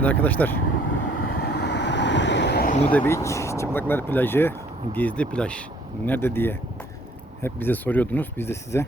Evet arkadaşlar. Nude Beach, Çıplaklar Plajı, gizli plaj. Nerede diye hep bize soruyordunuz. Biz de size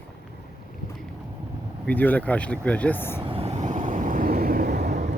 video ile karşılık vereceğiz.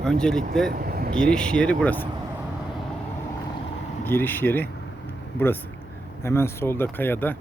Öncelikle giriş yeri burası. Giriş yeri burası. Hemen solda kayada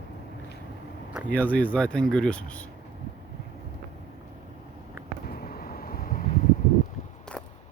yazıyı zaten görüyorsunuz.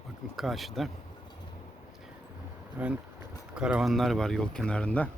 Bakın karşıda hemen karavanlar var yol kenarında.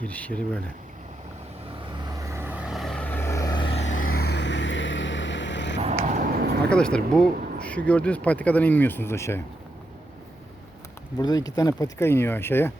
Giriş yeri böyle. Arkadaşlar bu şu gördüğünüz patikadan inmiyorsunuz aşağıya. Burada iki tane patika iniyor aşağıya.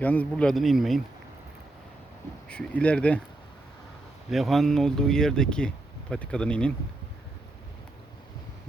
Yalnız buralardan inmeyin. Şu ileride levhanın olduğu yerdeki patikadan inin.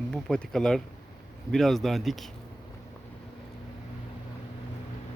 Bu patikalar biraz daha dik.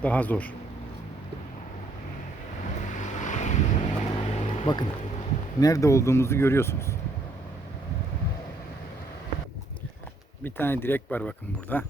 Daha zor. Bakın nerede olduğumuzu görüyorsunuz. Bir tane direk var bakın burada.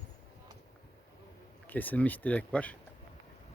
Kesilmiş direk var.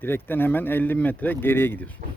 Direkten hemen 50 metre geriye gidiyorsunuz.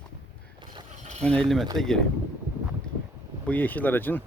Hemen 50 metre geri. Bu yeşil aracın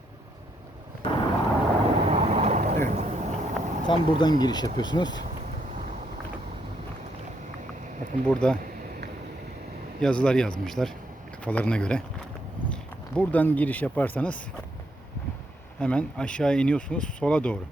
Tam buradan giriş yapıyorsunuz. Bakın burada yazılar yazmışlar kafalarına göre. Buradan giriş yaparsanız hemen aşağı iniyorsunuz sola doğru.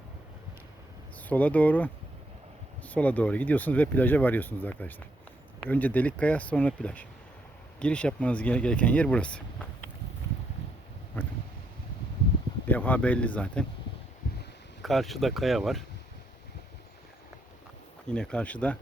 Sola doğru sola doğru gidiyorsunuz ve plaja varıyorsunuz arkadaşlar. Önce Delikkaya sonra plaj. Giriş yapmanız gere- gereken yer burası. Bakın. Levha belli zaten. Karşıda kaya var. Yine karşıda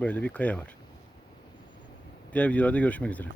böyle bir kaya var. Diğer videolarda görüşmek üzere.